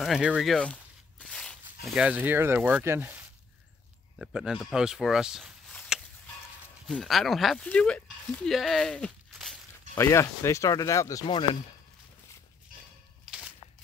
right, here we go. The guys are here, they're working. They're putting in the post for us. I don't have to do it. Yay. But yeah, they started out this morning.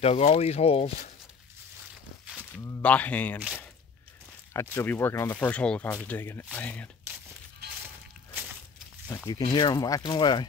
Dug all these holes by hand. I'd still be working on the first hole if I was digging it by hand. But you can hear them whacking away.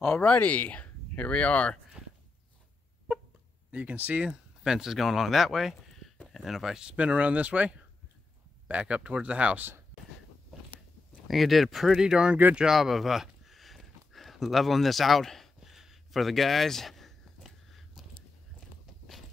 Alrighty, here we are. You can see the fence is going along that way. And then if I spin around this way, back up towards the house. I think I did a pretty darn good job of uh, leveling this out for the guys.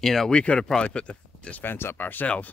You know, we could have probably put the, this fence up ourselves,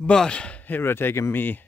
but it would have taken me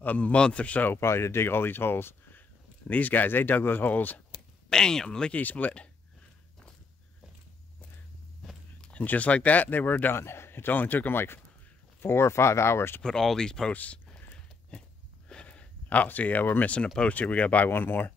a month or so probably to dig all these holes. And these guys, they dug those holes, bam, licky split. And just like that, they were done. It only took them like four or five hours to put all these posts. Oh, see, yeah, we're missing a post here. We gotta buy one more.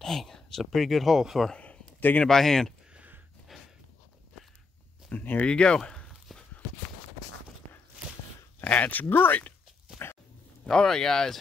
Dang, it's a pretty good hole for digging it by hand. And here you go. That's great. All right, guys.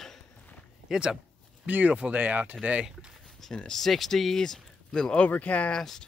It's a beautiful day out today. It's in the 60s, little overcast,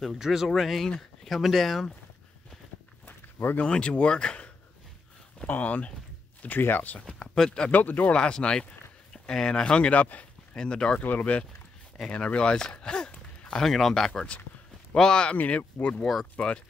little drizzle rain coming down. We're going to work on the treehouse. I put I built the door last night and I hung it up in the dark a little bit and I realized I hung it on backwards. Well, I mean, it would work, but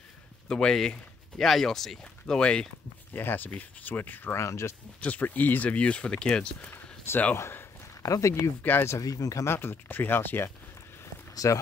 the way, yeah, you'll see. The way it has to be switched around just, just for ease of use for the kids. So, I don't think you guys have even come out to the treehouse yet. So,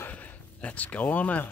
let's go on out.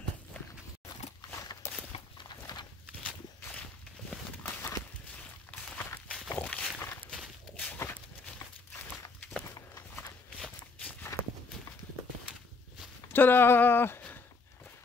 Ta-da!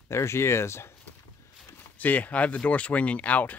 There she is. See, I have the door swinging out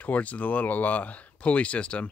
towards the little uh, pulley system,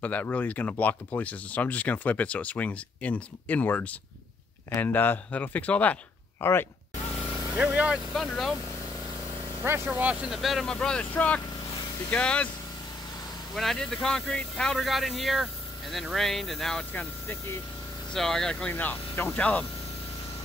but that really is going to block the pulley system. So I'm just going to flip it so it swings in inwards, and uh, that'll fix all that. All right. Here we are at the Thunderdome. Pressure washing the bed of my brother's truck because when I did the concrete, powder got in here, and then it rained, and now it's kind of sticky. So I got to clean it off. Don't tell him.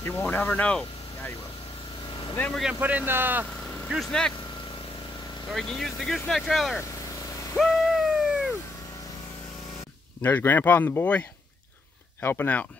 You won't ever know. Yeah, you will. And then we're gonna put in the gooseneck so we can use the gooseneck trailer. Woo! There's Grandpa and the boy helping out.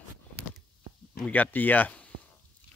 We got the uh,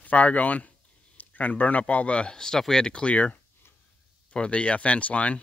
fire going, trying to burn up all the stuff we had to clear for the uh, fence line.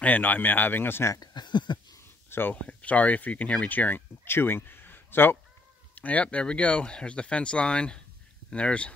And I'm having a snack. so sorry if you can hear me cheering, chewing. So Yep, there we go. There's the fence line, and there's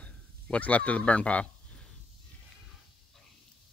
what's left of the burn pile.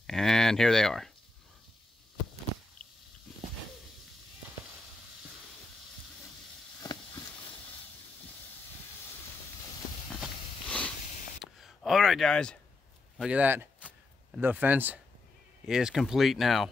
And here they are. All right, guys, look at that. The fence is complete now.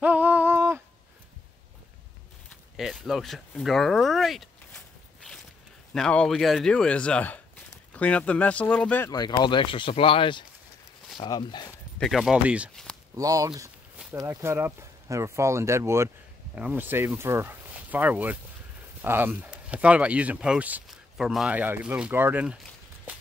Ah! It looks great. Now all we got to do is uh, clean up the mess a little bit, like all the extra supplies. Um, pick up all these logs that I cut up. They were fallen dead wood, and I'm gonna save them for firewood. Um, I thought about using posts for my uh, little garden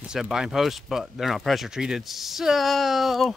instead buying posts, but they're not pressure treated, so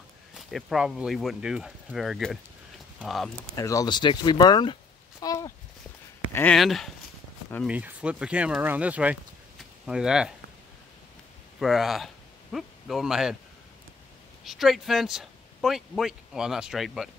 it probably wouldn't do very good. Um, there's all the sticks we burned. Oh. And let me flip the camera around this way. Look at that. For, uh, whoop, over my head. Straight fence, boink, boink. Well, not straight, but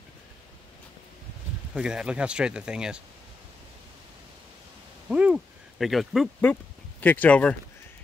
look at that. Look how straight the thing is. Woo! It goes boop, boop, kicks over.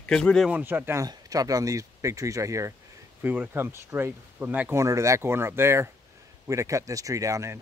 Because we didn't want to shut down, chop down these big trees right here. If we would have come straight from that corner to that corner up there, we'd have cut this tree down in.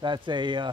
That's a, uh,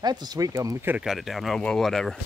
that's a sweet gum. We could have cut it down. Oh, well, whatever.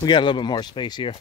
We got a little bit more space here.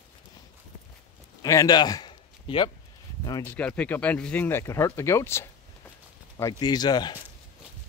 And, uh, yep. Now we just got to pick up everything that could hurt the goats. Like these, uh,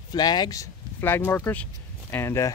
flags, flag markers. And, uh,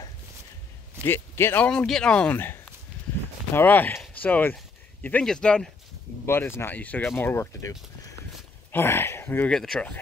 get, get on, get on. All right. So, you think it's done? But it's not. You still got more work to do. All right, we go get the truck.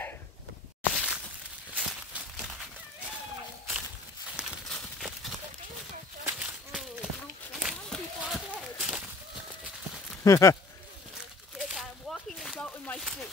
I'm walking goat in my suit.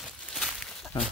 On,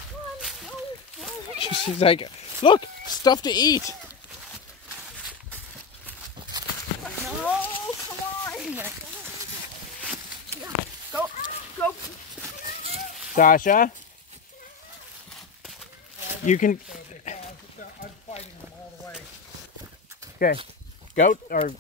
no, no. She's like, look, stuff to eat. No, come on. Go, go. Sasha, you can. I'm fighting them all the way. Okay, goat or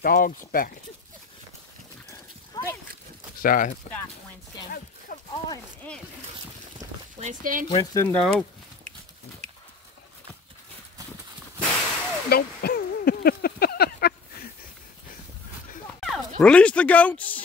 dog's back. Sa- Stop, Winston. Oh, come on in. Winston. Winston, no. Nope. Release the goats.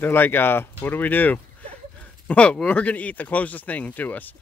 They're like, uh, what do we do? Well, we're gonna eat the closest thing to us.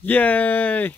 Yay!